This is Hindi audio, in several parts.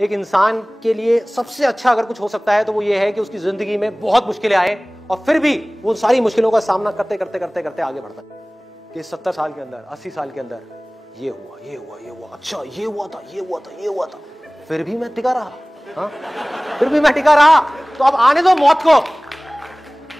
एक इंसान के लिए सबसे अच्छा अगर कुछ हो सकता है तो वो ये है कि उसकी ज़िंदगी में बहुत मुश्किलें आए और फिर भी वो सारी मुश्किलों का सामना करते करते करते करते आगे बढ़ता है। कि सत्तर साल के अंदर, अस्सी साल के अंदर ये हुआ ये हुआ ये हुआ अच्छा ये हुआ था, ये हुआ था, ये हुआ था। फिर भी मैं टिका रहा, हा? फिर भी मैं टिका रहा। तो अब आने दो मौत को।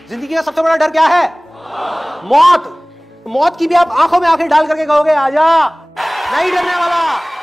ज़िंदगी का सबसे बड़ा डर क्या है? मौत। मौत की भी आप आँखों में आँखें डाल करके कहोगे, आजा। नहीं डरने वाला।